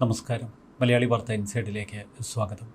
നമസ്കാരം. മലയാളി വാർത്ത ഇൻസൈഡിലേക്ക് സ്വാഗതം.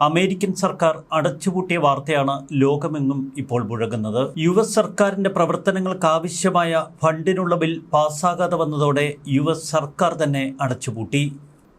അമേരിക്കൻ സർക്കാർ അടച്ചുപൂട്ടിയ വാർത്തയാണ് ലോകമെങ്ങും ഇപ്പോൾ മുഴങ്ങുന്നത്. യു എസ് സർക്കാരിന്റെ പ്രവർത്തനങ്ങൾക്ക് ആവശ്യമായ ഫണ്ടിനുള്ള ബിൽ പാസ്സാകാതെ വന്നതോടെ യു എസ് സർക്കാർ തന്നെ അടച്ചുപൂട്ടി.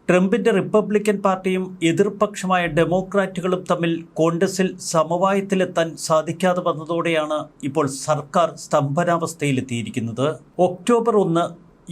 ട്രംപിന്റെ റിപ്പബ്ലിക്കൻ പാർട്ടിയും എതിർപക്ഷമായ ഡെമോക്രാറ്റുകളും തമ്മിൽ കോൺഗ്രസിൽ സമവായത്തിലെത്താൻ സാധിക്കാതെ വന്നതോടെയാണ് ഇപ്പോൾ സർക്കാർ സ്തംഭനാവസ്ഥയിലെത്തിയിരിക്കുന്നത്. ഒക്ടോബർ ഒന്ന്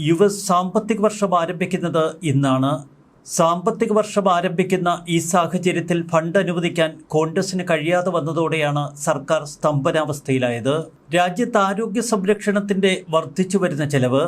യു എസ് സാമ്പത്തിക വർഷം ആരംഭിക്കുന്നത് ഇന്നാണ്. സാമ്പത്തിക വർഷം ആരംഭിക്കുന്ന ഈ സാഹചര്യത്തിൽ ഫണ്ട് അനുവദിക്കാൻ കോൺഗ്രസിന് കഴിയാതെ വന്നതോടെയാണ് സർക്കാർ സ്തംഭനാവസ്ഥയിലായത്. രാജ്യത്ത് ആരോഗ്യ സംരക്ഷണത്തിന്റെ വർദ്ധിച്ചു വരുന്ന ചെലവ്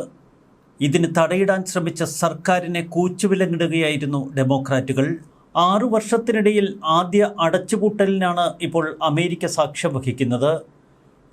ഇതിന് തടയിടാൻ ശ്രമിച്ച സർക്കാരിനെ കൂച്ചുവിലങ്ങിടുകയായിരുന്നു ഡെമോക്രാറ്റുകൾ. ആറു വർഷത്തിനിടയിൽ ആദ്യ അടച്ചുപൂട്ടലിനാണ് ഇപ്പോൾ അമേരിക്ക സാക്ഷ്യം വഹിക്കുന്നത്.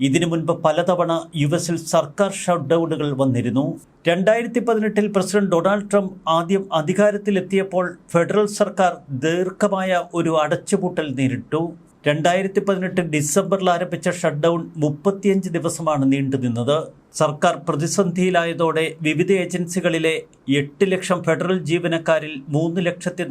ഇതിനു മുൻപ് പലതവണ യു എസിൽ സർക്കാർ ഷട്ട്ഡൗണുകൾ വന്നിരുന്നു. രണ്ടായിരത്തി പതിനെട്ടിൽ പ്രസിഡന്റ് ഡൊണാൾഡ് ട്രംപ് ആദ്യം അധികാരത്തിലെത്തിയപ്പോൾ ഫെഡറൽ സർക്കാർ ദീർഘമായ ഒരു അടച്ചുപൂട്ടൽ നേരിട്ടു. രണ്ടായിരത്തി പതിനെട്ട് ഡിസംബറിൽ ആരംഭിച്ച ഷട്ട്ഡൗൺ മുപ്പത്തിയഞ്ച് ദിവസമാണ് നീണ്ടുനിന്നത്. സർക്കാർ പ്രതിസന്ധിയിലായതോടെ വിവിധ ഏജൻസികളിലെ എട്ട് ലക്ഷം ഫെഡറൽ ജീവനക്കാരിൽ മൂന്ന് ലക്ഷത്തി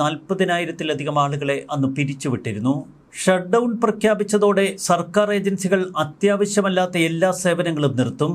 നാൽപ്പതിനായിരത്തിലധികം ആളുകളെ അന്ന് പിരിച്ചുവിട്ടിരുന്നു. ഷട്ട്ഡൗൺ പ്രഖ്യാപിച്ചതോടെ സർക്കാർ ഏജൻസികൾ അത്യാവശ്യമല്ലാത്ത എല്ലാ സേവനങ്ങളും നിർത്തും.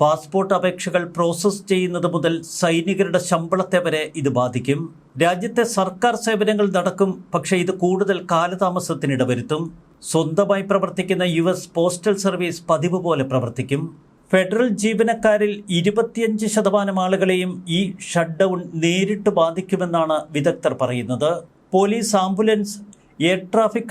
പാസ്പോർട്ട് അപേക്ഷകൾ പ്രോസസ്സ് ചെയ്യുന്നത് മുതൽ സൈനികരുടെ ശമ്പളത്തെ വരെ ഇത് ബാധിക്കും. രാജ്യത്തെ സർക്കാർ സേവനങ്ങൾ നടക്കും പക്ഷേ ഇത് കൂടുതൽ കാലതാമസത്തിനിട വരുത്തും സ്വന്തമായി പ്രവർത്തിക്കുന്ന യു എസ് പോസ്റ്റൽ സർവീസ് പതിവ് പോലെ പ്രവർത്തിക്കും. ഫെഡറൽ ജീവനക്കാരിൽ ഇരുപത്തിയഞ്ച് ശതമാനം ആളുകളെയും ഈ ഷട്ട്ഡൗൺ നേരിട്ട് ബാധിക്കുമെന്നാണ് വിദഗ്ധർ പറയുന്നത്. പോലീസ് ആംബുലൻസ് എയർ ട്രാഫിക്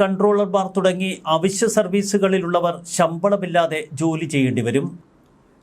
കൺട്രോളർമാർ തുടങ്ങി അവശ്യ സർവീസുകളിലുള്ളവർ ശമ്പളമില്ലാതെ ജോലി ചെയ്യേണ്ടി വരും.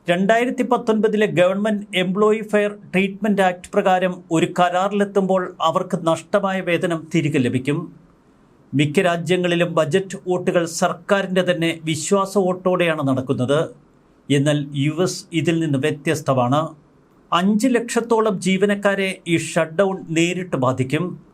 രണ്ടായിരത്തി പത്തൊൻപതിലെ government employee fair treatment act പ്രകാരം ഒരു കരാറിലെത്തുമ്പോൾ അവർക്ക് നഷ്ടമായ വേതനം തിരികെ ലഭിക്കും. മിക്ക രാജ്യങ്ങളിലും ബജറ്റ് വോട്ടുകൾ സർക്കാരിന്റെ തന്നെ വിശ്വാസ വോട്ടോടെയാണ് നടക്കുന്നത്. എന്നാൽ യു എസ് ഇതിൽ നിന്ന് വ്യത്യസ്തമാണ്. അഞ്ച് ലക്ഷത്തോളം ജീവനക്കാരെ ഈ ഷട്ട്ഡൗൺ നേരിട്ട് ബാധിക്കും.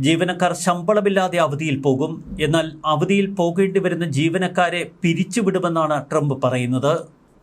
ജീവനക്കാർ ശമ്പളമില്ലാതെ അവധിയിൽ പോകും. എന്നാൽ അവധിയിൽ പോകേണ്ടി വരുന്ന ജീവനക്കാരെ പിരിച്ചുവിടുമെന്നാണ് ട്രംപ് പറയുന്നത്.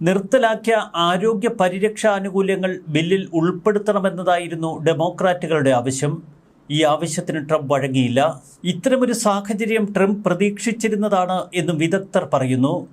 നിർത്തലാക്കിയ ആരോഗ്യ പരിരക്ഷാ ആനുകൂല്യങ്ങൾ ബില്ലിൽ ഉൾപ്പെടുത്തണമെന്നതായിരുന്നു ഡെമോക്രാറ്റുകളുടെ ആവശ്യം. ഈ ആവശ്യത്തിന് ട്രംപ് വഴങ്ങിയില്ല. ഇത്തരമൊരു സാഹചര്യം ട്രംപ് പ്രതീക്ഷിച്ചിരുന്നതാണ് എന്നും വിദഗ്ധർ പറയുന്നു.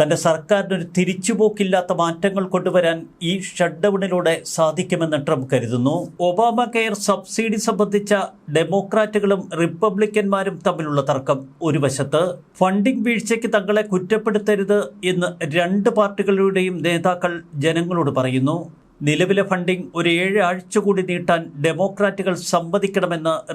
തന്റെ സർക്കാരിനൊരു തിരിച്ചുപോക്കില്ലാത്ത മാറ്റങ്ങൾ കൊണ്ടുവരാൻ ഈ ഷട്ട്ഡൗണിലൂടെ സാധിക്കുമെന്ന് ട്രംപ് കരുതുന്നു. ഒബാമ കെയർ സബ്സിഡി സംബന്ധിച്ച ഡെമോക്രാറ്റുകളും റിപ്പബ്ലിക്കന്മാരും തമ്മിലുള്ള തർക്കം ഒരു വശത്ത്. ഫണ്ടിംഗ് വീഴ്ചയ്ക്ക് തങ്ങളെ കുറ്റപ്പെടുത്തരുത് എന്ന് രണ്ട് പാർട്ടികളുടെയും നേതാക്കൾ ജനങ്ങളോട് പറയുന്നു. നിലവിലെ ഫണ്ടിംഗ് ഒരു ഏഴ് ആഴ്ച കൂടി നീട്ടാൻ ഡെമോക്രാറ്റുകൾ സമ്മതിക്കണമെന്ന്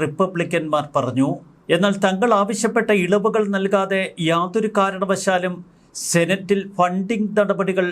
റിപ്പബ്ലിക്കന്മാർ പറഞ്ഞു. എന്നാൽ തങ്ങൾ ആവശ്യപ്പെട്ട ഇളവുകൾ നൽകാതെ യാതൊരു കാരണവശാലും സെനറ്റിൽ ഫണ്ടിംഗ് നടപടികൾ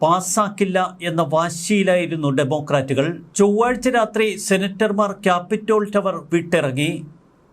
പാസാക്കില്ല എന്ന വാശിയിലായിരുന്നു ഡെമോക്രാറ്റുകൾ. ചൊവ്വാഴ്ച രാത്രി സെനറ്റർമാർ ക്യാപിറ്റോൾ ടവർ വിട്ടിറങ്ങി.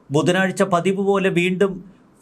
ബുധനാഴ്ച പതിവ് പോലെ വീണ്ടും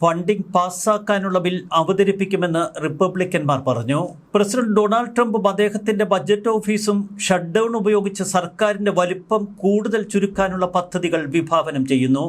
ഫണ്ടിംഗ് പാസ്സാക്കാനുള്ള ബിൽ അവതരിപ്പിക്കുമെന്ന് റിപ്പബ്ലിക്കന്മാർ പറഞ്ഞു. പ്രസിഡന്റ് ഡൊണാൾഡ് ട്രംപും അദ്ദേഹത്തിന്റെ ബജറ്റ് ഓഫീസും ഷട്ട്ഡൗൺ ഉപയോഗിച്ച് സർക്കാരിന്റെ വലിപ്പം കൂടുതൽ ചുരുക്കാനുള്ള പദ്ധതികൾ വിഭാവനം ചെയ്യുന്നു.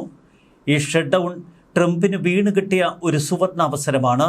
ഈ ഷട്ട്ഡൗൺ ട്രംപിന് വീണ് കിട്ടിയ ഒരു സുവർണ അവസരമാണ്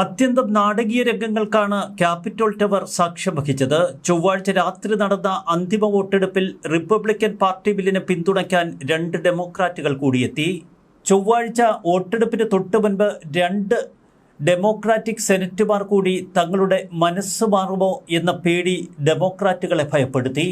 അത്യന്തം നാടകീയ രംഗങ്ങൾക്കാണ് ക്യാപിറ്റോൾ ടവർ സാക്ഷ്യം വഹിച്ചത്. ചൊവ്വാഴ്ച രാത്രി നടന്ന അന്തിമ വോട്ടെടുപ്പിൽ റിപ്പബ്ലിക്കൻ പാർട്ടി ബില്ലിനെ പിന്തുണയ്ക്കാൻ രണ്ട് ഡെമോക്രാറ്റുകൾ കൂടിയെത്തി. ചൊവ്വാഴ്ച വോട്ടെടുപ്പിന് തൊട്ടു മുൻപ് രണ്ട് ഡെമോക്രാറ്റിക് സെനറ്റുമാർ കൂടി തങ്ങളുടെ മനസ്സ് മാറുമോ എന്ന പേടി ഡെമോക്രാറ്റുകളെ ഭയപ്പെടുത്തി.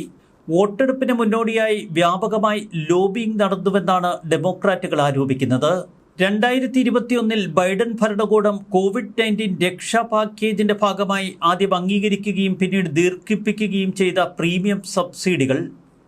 വോട്ടെടുപ്പിന് മുന്നോടിയായി വ്യാപകമായി ലോബിംഗ് നടന്നുവെന്നാണ് ഡെമോക്രാറ്റുകൾ ആരോപിക്കുന്നത്. രണ്ടായിരത്തി ഇരുപത്തിയൊന്നിൽ ബൈഡൻ ഭരണകൂടം കോവിഡ് നയന്റീൻ രക്ഷാ പാക്കേജിന്റെ ഭാഗമായി ആദ്യം അംഗീകരിക്കുകയും പിന്നീട് ദീർഘിപ്പിക്കുകയും ചെയ്ത പ്രീമിയം സബ്സിഡികൾ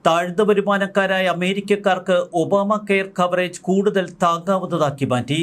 താഴ്ന്ന വരുമാനക്കാരായ അമേരിക്കക്കാർക്ക് ഒബാമ കെയർ കവറേജ് കൂടുതൽ താങ്ങാവുന്നതാക്കി മാറ്റി.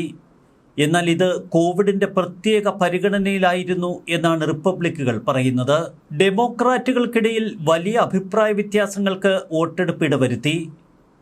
എന്നാൽ ഇത് കോവിഡിന്റെ പ്രത്യേക പരിഗണനയിലായിരുന്നു എന്നാണ് റിപ്പബ്ലിക്കുകൾ പറയുന്നത്. ഡെമോക്രാറ്റുകൾക്കിടയിൽ വലിയ അഭിപ്രായ വ്യത്യാസങ്ങൾക്ക് വോട്ടെടുപ്പ് ഇടവരുത്തി.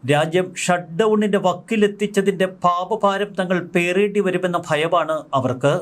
രാജ്യം ഷട്ട് ഡൗണിന്റെ വക്കിലെത്തിച്ചതിന്റെ പാപഭാരം തങ്ങൾ പേറേണ്ടി വരുമെന്ന ഭയമാണ് അവർക്ക്.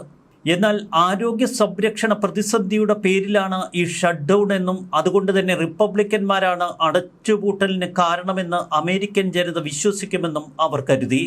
എന്നാൽ ആരോഗ്യ സംരക്ഷണ പ്രതിസന്ധിയുടെ പേരിലാണ് ഈ ഷട്ട് ഡൗൺ എന്നും അതുകൊണ്ട് തന്നെ റിപ്പബ്ലിക്കന്മാരാണ് അടച്ചുപൂട്ടലിന് കാരണമെന്ന് അമേരിക്കൻ ജനത വിശ്വസിക്കുമെന്നും അവർ കരുതി.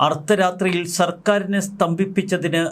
അർദ്ധരാത്രിയിൽ സർക്കാരിനെ സ്തംഭിപ്പിച്ചതിന്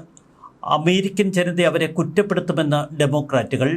അമേരിക്കൻ ജനത അവരെ കുറ്റപ്പെടുത്തുമെന്ന് ഡെമോക്രാറ്റുകൾ.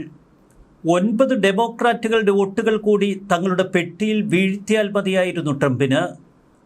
ഒൻപത് ഡെമോക്രാറ്റുകളുടെ വോട്ടുകൾ കൂടി തങ്ങളുടെ പെട്ടിയിൽ വീഴ്ത്തിയാൽ മതിയായിരുന്നു ട്രംപിന്.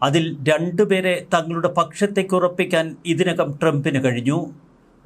അതിൽ രണ്ടുപേരെ തങ്ങളുടെ പക്ഷത്തേക്ക് ഉറപ്പിക്കാൻ ഇതിനകം ട്രംപിന് കഴിഞ്ഞു.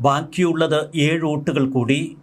ബാക്കിയുള്ളത് ഏഴ് വോട്ടുകൾ കൂടി.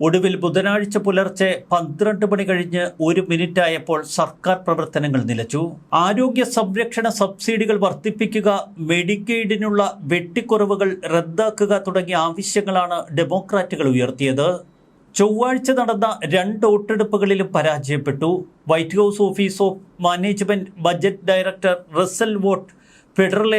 ഒടുവിൽ ബുധനാഴ്ച പുലർച്ചെ പന്ത്രണ്ട് മണി കഴിഞ്ഞ് ഒരു മിനിറ്റ് ആയപ്പോൾ സർക്കാർ പ്രവർത്തനങ്ങൾ നിലച്ചു. ആരോഗ്യ സംരക്ഷണ സബ്സിഡികൾ വർദ്ധിപ്പിക്കുക മെഡിക്കെയ്ഡിനുള്ള വെട്ടിക്കുറവുകൾ റദ്ദാക്കുക തുടങ്ങിയ ആവശ്യങ്ങളാണ് ഡെമോക്രാറ്റുകൾ ഉയർത്തിയത്. ചൊവ്വാഴ്ച നടന്ന രണ്ട് വോട്ടെടുപ്പുകളിലും പരാജയപ്പെട്ടു. White House office of management budget director Russell Vought federal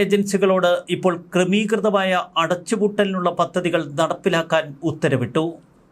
ഏജൻസികളോട് ഇപ്പോൾ ക്രമീകൃതമായ അടച്ചുപൂട്ടലിനുള്ള പദ്ധതികൾ നടപ്പിലാക്കാൻ ഉത്തരവിട്ടു.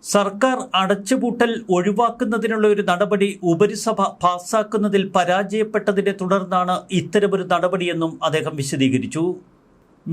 സർക്കാർ അടച്ചുപൂട്ടൽ ഒഴിവാക്കുന്നതിനുള്ള ഒരു നടപടി ഉപരിസഭ പാസാക്കുന്നതിൽ പരാജയപ്പെട്ടതിനെ തുടർന്നാണ് ഇത്തരമൊരു നടപടിയെന്നും അദ്ദേഹം വിശദീകരിച്ചു.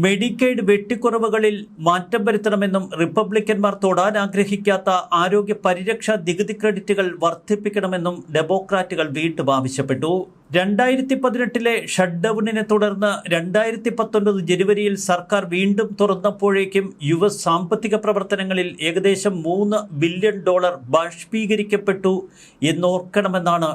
മെഡിക്കെയ്ഡ് വെട്ടിക്കുറവുകളിൽ മാറ്റം വരുത്തണമെന്നും റിപ്പബ്ലിക്കന്മാർ തൊടാൻ ആഗ്രഹിക്കാത്ത ആരോഗ്യ പരിരക്ഷാ നികുതി ക്രെഡിറ്റുകൾ വർദ്ധിപ്പിക്കണമെന്നും ഡെമോക്രാറ്റുകൾ വീണ്ടും ആവശ്യപ്പെട്ടു. രണ്ടായിരത്തി പതിനെട്ടിലെ ഷട്ട് ഡൗണിനെ തുടർന്ന് രണ്ടായിരത്തി പത്തൊൻപത് ജനുവരിയിൽ സർക്കാർ വീണ്ടും തുറന്നപ്പോഴേക്കും യുവ സാമ്പത്തിക പ്രവർത്തനങ്ങളിൽ ഏകദേശം മൂന്ന് ബില്യൺ ഡോളർ ബാഷ്പീകരിക്കപ്പെട്ടു എന്നോർക്കണമെന്നാണ്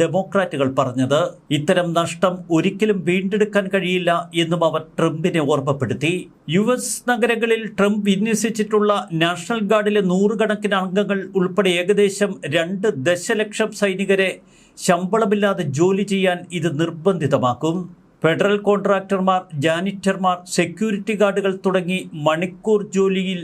ഡെമോക്രാറ്റുകൾ പറഞ്ഞത്. ഇത്തരം നഷ്ടം ഒരിക്കലും വീണ്ടെടുക്കാൻ കഴിയില്ല എന്നും അവർ ട്രംപിനെ ഓർമ്മപ്പെടുത്തി. യു എസ് നഗരങ്ങളിൽ ട്രംപ് വിന്യസിച്ചിട്ടുള്ള നാഷണൽ ഗാർഡിലെ നൂറുകണക്കിന് അംഗങ്ങൾ ഉൾപ്പെടെ ഏകദേശം രണ്ട് ദശലക്ഷം സൈനികരെ ശമ്പളമില്ലാതെ ജോലി ചെയ്യാൻ ഇത് നിർബന്ധിതമാക്കും. ഫെഡറൽ കോൺട്രാക്ടർമാർ ജാനിറ്റർമാർ സെക്യൂരിറ്റി ഗാർഡുകൾ തുടങ്ങി മണിക്കൂർ ജോലിയിൽ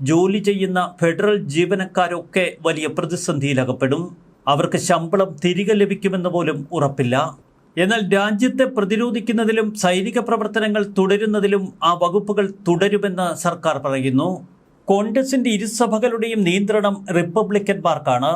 ജോലി ചെയ്യുന്ന ഫെഡറൽ ജീവനക്കാരൊക്കെ വലിയ പ്രതിസന്ധിയിലകപ്പെടും. അവർക്ക് ശമ്പളം തിരികെ ലഭിക്കുമെന്ന് പോലും ഉറപ്പില്ല. എന്നാൽ രാജ്യത്തെ പ്രതിരോധിക്കുന്നതിലും സൈനിക പ്രവർത്തനങ്ങൾ തുടരുന്നതിലും ആ വകുപ്പുകൾ തുടരുമെന്ന് സർക്കാർ പറയുന്നു. കോൺഗ്രസിന്റെ ഇരുസഭകളുടെയും നിയന്ത്രണം റിപ്പബ്ലിക്കന്മാർക്കാണ്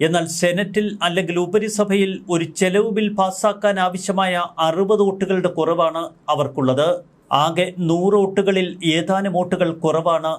എന്നാൽ സെനറ്റിൽ അല്ലെങ്കിൽ ഉപരിസഭയിൽ ഒരു ചെലവ് ബിൽ പാസ്സാക്കാൻ ആവശ്യമായ അറുപത് വോട്ടുകളുടെ കുറവാണ് അവർക്കുള്ളത്. ആകെ നൂറ് വോട്ടുകളിൽ ഏതാനും വോട്ടുകൾ കുറവാണ്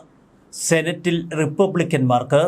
സെനറ്റിൽ റിപ്പബ്ലിക്കന്മാർക്ക്.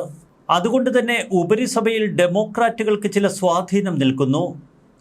അതുകൊണ്ട് തന്നെ ഉപരിസഭയിൽ ഡെമോക്രാറ്റുകൾക്ക് ചില സ്വാധീനം നിൽക്കുന്നു.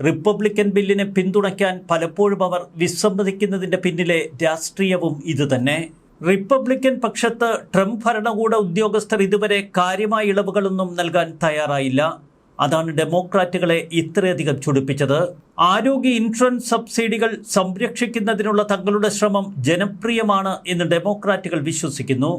റിപ്പബ്ലിക്കൻ ബില്ലിനെ പിന്തുണയ്ക്കാൻ പലപ്പോഴും അവർ വിസമ്മതിക്കുന്നതിന്റെ പിന്നിലെ രാഷ്ട്രീയവും ഇതുതന്നെ. റിപ്പബ്ലിക്കൻ പക്ഷത്ത് ട്രംപ് ഭരണകൂട ഉദ്യോഗസ്ഥർ ഇതുവരെ കാര്യമായ ഇളവുകളൊന്നും നൽകാൻ തയ്യാറായില്ല. അതാണ് ഡെമോക്രാറ്റുകളെ ഇത്രയധികം ചുടിപ്പിച്ചത്. ആരോഗ്യ ഇൻഷുറൻസ് സബ്സിഡികൾ സംരക്ഷിക്കുന്നതിനുള്ള തങ്ങളുടെ ശ്രമം ജനപ്രിയമാണ് എന്ന് ഡെമോക്രാറ്റുകൾ വിശ്വസിക്കുന്നു.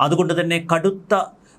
അതുകൊണ്ട് തന്നെ കടുത്ത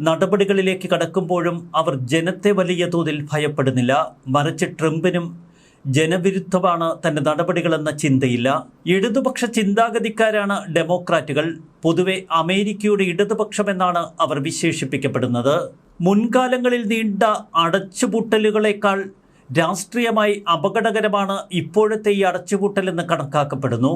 നടപടികളിലേക്ക് കടക്കുമ്പോഴും അവർ ജനത്തെ വലിയ തോതിൽ ഭയപ്പെടുന്നില്ല. മറിച്ച് ട്രംപിനും ജനവിരുദ്ധമാണ് തന്റെ നടപടികളെന്ന ചിന്തയില്ല. ഇടതുപക്ഷ ചിന്താഗതിക്കാരാണ് ഡെമോക്രാറ്റുകൾ. പൊതുവെ അമേരിക്കയുടെ ഇടതുപക്ഷമെന്നാണ് അവർ വിശേഷിപ്പിക്കപ്പെടുന്നത്. മുൻകാലങ്ങളിൽ നീണ്ട അടച്ചുപൂട്ടലുകളേക്കാൾ രാഷ്ട്രീയമായി അപകടകരമാണ് ഇപ്പോഴത്തെ ഈ അടച്ചുപൂട്ടലെന്ന് കണക്കാക്കപ്പെടുന്നു.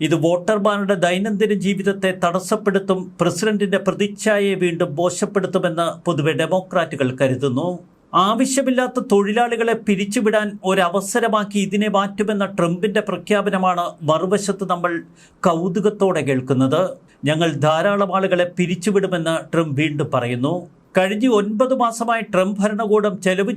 ഇത് വോട്ടർമാരുടെ ദൈനംദിന ജീവിതത്തെ തടസ്സപ്പെടുത്തും പ്രസിഡന്റിന്റെ പ്രതിച്ഛായയെ വീണ്ടും മോശപ്പെടുത്തുമെന്ന് പൊതുവെ ഡെമോക്രാറ്റുകൾ കരുതുന്നു. ആവശ്യമില്ലാത്ത തൊഴിലാളികളെ പിരിച്ചുവിടാൻ ഒരവസരമാക്കി ഇതിനെ മാറ്റുമെന്ന ട്രംപിന്റെ പ്രഖ്യാപനമാണ് മറുവശത്ത് നമ്മൾ കൗതുകത്തോടെ കേൾക്കുന്നത്. ഞങ്ങൾ ധാരാളം ആളുകളെ പിരിച്ചുവിടുമെന്ന് ട്രംപ് വീണ്ടും പറയുന്നു. കഴിഞ്ഞ ഒൻപത് മാസമായി ട്രംപ് ഭരണകൂടം ചെലവ്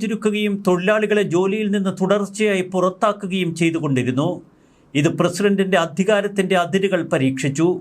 ചുരുക്കുകയും തൊഴിലാളികളെ ജോലിയിൽ നിന്ന് തുടർച്ചയായി പുറത്താക്കുകയും ചെയ്തുകൊണ്ടിരുന്നു. ഇത് പ്രസിഡന്റിന്റെ അധികാരത്തിന്റെ അതിരുകൾ പരീക്ഷിച്ചു.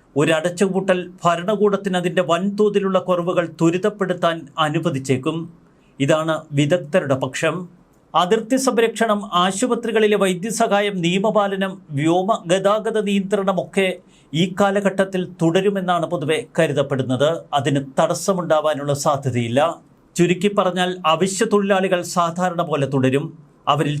ഒരു അടച്ചുപൂട്ടൽ ഭരണകൂടത്തിന് അതിന്റെ വൻതോതിലുള്ള കുറവുകൾ ത്വരിതപ്പെടുത്താൻ അനുവദിച്ചേക്കും. ഇതാണ് വിദഗ്ധരുടെ പക്ഷം. അതിർത്തി സംരക്ഷണം ആശുപത്രികളിലെ വൈദ്യസഹായം നിയമപാലനം വ്യോമ ഗതാഗത നിയന്ത്രണമൊക്കെ ഈ കാലഘട്ടത്തിൽ തുടരുമെന്നാണ് പൊതുവെ കരുതപ്പെടുന്നത്. അതിന് തടസ്സമുണ്ടാവാനുള്ള സാധ്യതയില്ല. ചുരുക്കി പറഞ്ഞാൽ അവശ്യ തൊഴിലാളികൾ സാധാരണ പോലെ തുടരും. അവരിൽ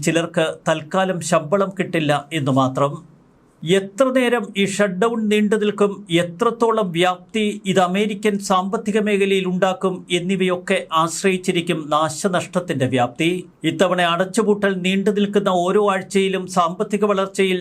ചിലർക്ക് തൽക്കാലം ശമ്പളം കിട്ടില്ല എന്ന് മാത്രം. എത്ര നേരം ഈ ഷട്ട് ഡൗൺ നീണ്ടു നിൽക്കും എത്രത്തോളം വ്യാപ്തി ഇത് അമേരിക്കൻ സാമ്പത്തിക മേഖലയിൽ ഉണ്ടാക്കും എന്നിവയൊക്കെ ആശ്രയിച്ചിരിക്കും നാശനഷ്ടത്തിന്റെ വ്യാപ്തി. ഇത്തവണ അടച്ചുപൂട്ടൽ നീണ്ടു നിൽക്കുന്ന ഓരോ ആഴ്ചയിലും സാമ്പത്തിക വളർച്ചയിൽ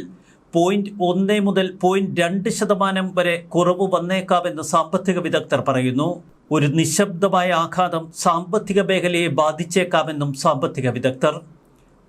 പോയിന്റ് ഒന്ന് മുതൽ പോയിന്റ് രണ്ട് ശതമാനം വരെ കുറവ് വന്നേക്കാമെന്ന് സാമ്പത്തിക വിദഗ്ധർ പറയുന്നു. ഒരു നിശബ്ദമായ ആഘാതം സാമ്പത്തിക മേഖലയെ ബാധിച്ചേക്കാമെന്നും സാമ്പത്തിക വിദഗ്ധർ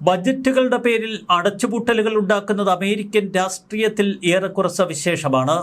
ബജറ്റുകളുടെ പേരിൽ അടച്ചുപൂട്ടലുകൾ ഉണ്ടാക്കുന്നത് അമേരിക്കൻ രാഷ്ട്രീയത്തിൽ ഏറെക്കുറെ സവിശേഷമാണ്.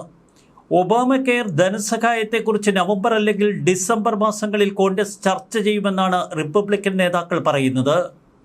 ഒബാമ കെയർ ധനസഹായത്തെക്കുറിച്ച് നവംബർ അല്ലെങ്കിൽ ഡിസംബർ മാസങ്ങളിൽ കോൺഗ്രസ് ചർച്ച ചെയ്യുമെന്നാണ് റിപ്പബ്ലിക്കൻ നേതാക്കൾ പറയുന്നത്.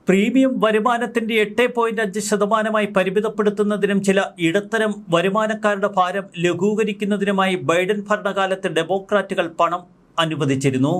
പ്രീമിയം വരുമാനത്തിന്റെ എട്ട് പോയിന്റ് അഞ്ച് ശതമാനമായി പരിമിതപ്പെടുത്തുന്നതിനും ചില ഇടത്തരം വരുമാനക്കാരുടെ ഭാരം ലഘൂകരിക്കുന്നതിനുമായി ബൈഡൻ ഭരണകാലത്ത് ഡെമോക്രാറ്റുകൾ പണം അനുവദിച്ചിരുന്നു.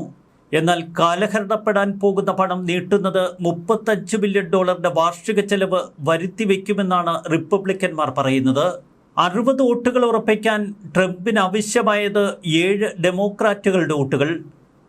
എന്നാൽ കാലഹരണപ്പെടാൻ പോകുന്ന പണം നീട്ടുന്നത് മുപ്പത്തഞ്ച് ബില്യൺ ഡോളറിന്റെ വാർഷിക ചെലവ് വരുത്തിവെക്കുമെന്നാണ് റിപ്പബ്ലിക്കന്മാർ പറയുന്നത്. അറുപത് വോട്ടുകൾ ഉറപ്പിക്കാൻ ട്രംപിന് ആവശ്യമായത് ഏഴ് ഡെമോക്രാറ്റുകളുടെ വോട്ടുകൾ.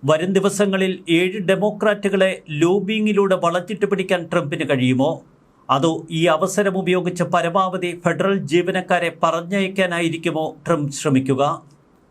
വരും ദിവസങ്ങളിൽ ഏഴ് ഡെമോക്രാറ്റുകളെ ലോബിയിങ്ങിലൂടെ വളച്ചിട്ട് പിടിക്കാൻ ട്രംപിന് കഴിയുമോ? അതോ ഈ അവസരം ഉപയോഗിച്ച് പരമാവധി ഫെഡറൽ ജീവനക്കാരെ പറഞ്ഞയക്കാനായിരിക്കുമോ ട്രംപ് ശ്രമിക്കുക?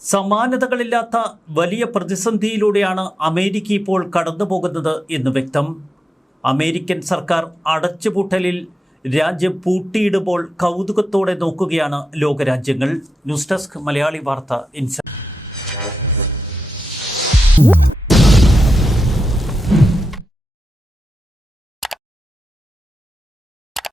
സമാനതകളില്ലാത്ത വലിയ പ്രതിസന്ധിയിലൂടെയാണ് അമേരിക്ക ഇപ്പോൾ കടന്നുപോകുന്നത് എന്ന് വ്യക്തം. അമേരിക്കൻ സർക്കാർ അടച്ചുപൂട്ടലിൽ രാജ്യം പൂട്ടിയിടുമ്പോൾ കൗതുകത്തോടെ നോക്കുകയാണ് ലോകരാജ്യങ്ങൾ. ന്യൂസ് ഡെസ്ക് മലയാളി വാർത്ത ഇൻസൈറ്റ്